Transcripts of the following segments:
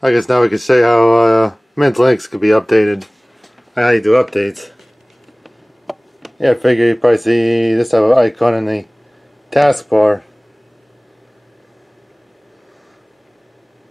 I guess now we can say how uh, Mint Linux could be updated. How you do updates. Yeah, I figure you probably see this type of icon in the taskbar.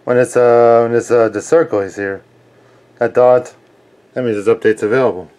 When it's uh when it's uh the circle is here. That dot that means this update's available.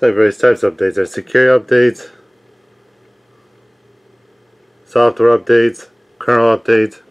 Various types of updates. There's security updates, software updates, kernel updates,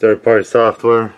third-party software.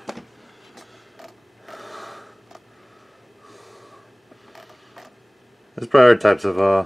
There's probably types of uh,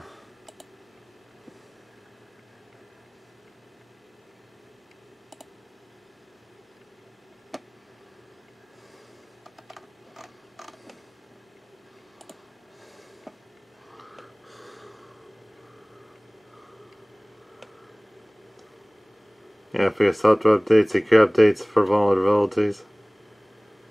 Yeah, for your software updates, secure updates for vulnerabilities.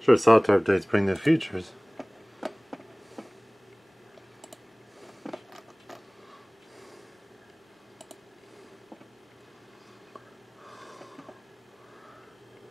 Sure, software updates bring new features.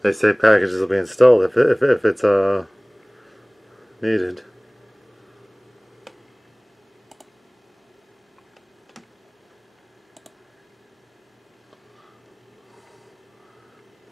They say packages will be installed if, if, if it's uh, needed.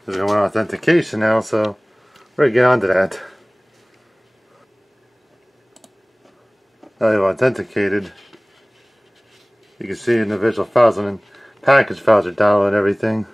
There's going authentication now, so we're going to get onto that. Now you've authenticated. You can see individual files and package files are downloading everything.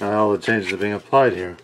Now all the changes are being applied here.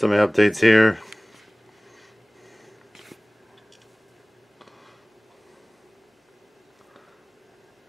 So many updates here.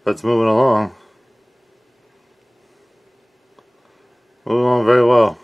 It's moving along. Moving along very well.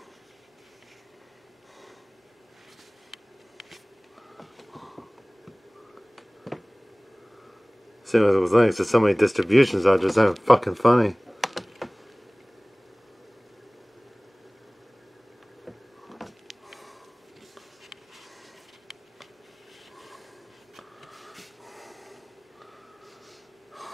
Same as with Linux, there's so many distributions out there, it's fucking funny.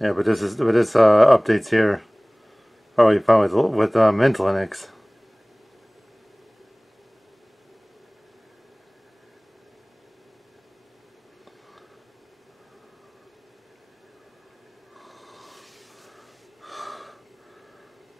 Yeah, but this is but this uh, updates here. Oh, you found with with uh, Mint Linux.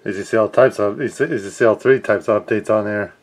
As you see all types of, as you see all three types of updates on there.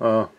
Oh.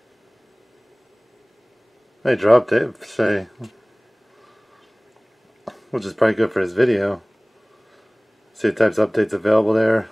they dropped it. say which is probably good for his video. See the types of updates available there.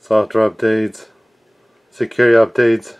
Software updates, security updates.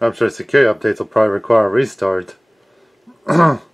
I'm sure security updates will probably require a restart.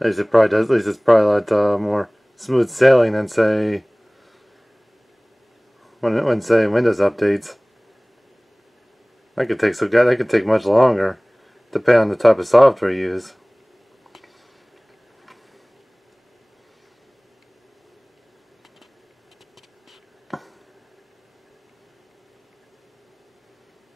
At least it probably does. At least it's probably a lot uh, more smooth sailing than say when when say Windows updates. That could take so that could take much longer, depending on the type of software you use.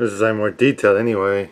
This is more detailed anyway.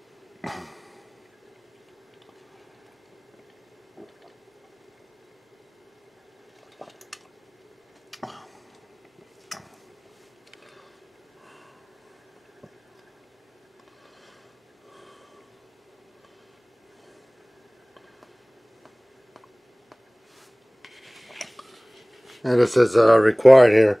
And it says uh, required here.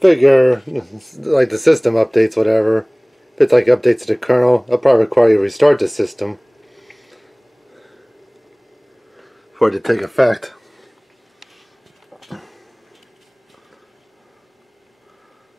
Figure, like the system updates, whatever. If it's like updates to the kernel, it'll probably require you to restart the system for it to take effect.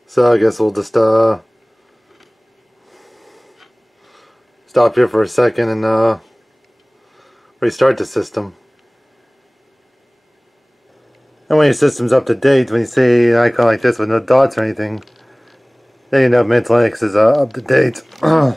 So I guess we'll just uh, stop here for a second and uh, restart the system. And when your system's up to date, when you see an icon like this with no dots or anything, then you know Mint Linux is uh, up to date. and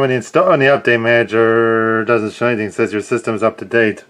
when you install on the update manager doesn't show anything, it says your system is up to date.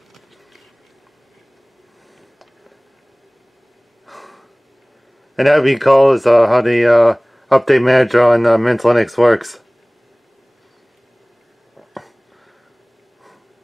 And that we uh, how the uh, update manager on uh, Mint Linux works.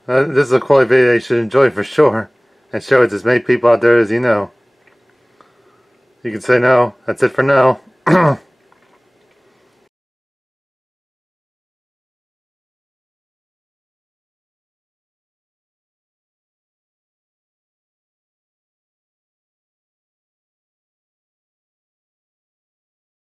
Uh, this is a quality video you should enjoy for sure. And show it as many people out there as you know. You can say no. That's it for now.